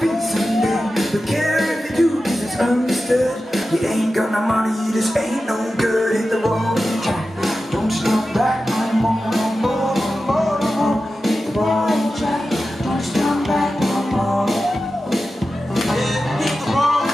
feet someday. But care for you is it's understood. You ain't got no money, this ain't no good. Hit the road and try Don't you come back no more, no more, no more, no more Hit the road and try Don't you come back no more Hit the road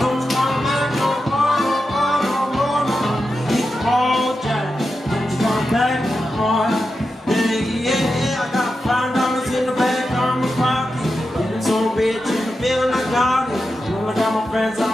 Don't you come back no more, no more, no more, no more Hit the road, Jack. Don't you come back no more friends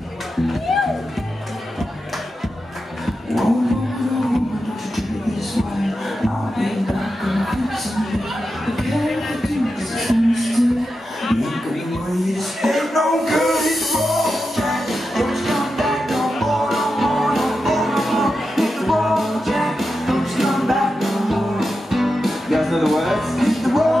the road.